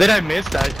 Did I miss that?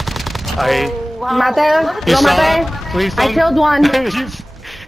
I. Oh, wow. Mate, You no maté. Please I don't- killed one.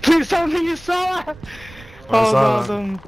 Please tell me you saw it. Oh, saw no.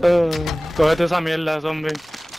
Uh, cógete esa mierda, zombie.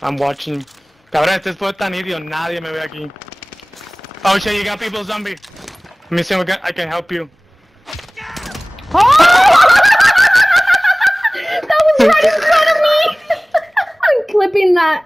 I'm watching. Cabrón, este fue tan idiot. Nadie me ve aquí. Oh shit, you got people, zombie. Let me see if I can, I can help you. Oh! that was right in front of me. I'm clipping that.